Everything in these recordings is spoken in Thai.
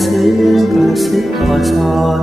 เสียงกระซิบอ่อนช้อน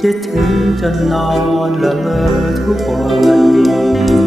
คิดถึงจนนอนละเมอทุกวัน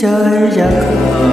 ใจจะขา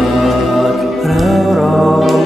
ดแล้วรอง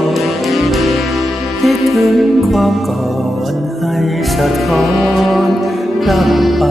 คิดถึงความก่อนให้สะท้อนกลับไป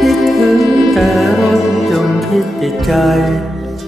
คิดถึงแต่รถยนต์ที่ติดใจ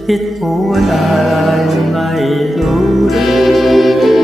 คิดหัวนอะไม่รู้เลยสั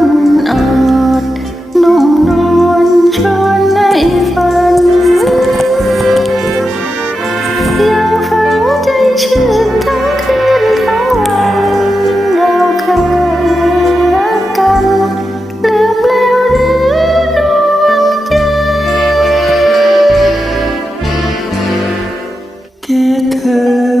คิดถึง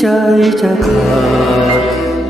ใจจะขาด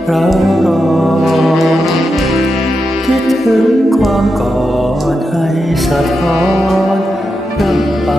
เรารอ คิดถึงความก่อนให้สะท้อนกลับไป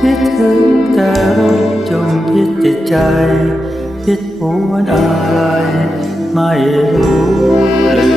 คิดถึงแต่รถจงคิดจิตใจ คิดหวนอะไร ไม่รู้เลย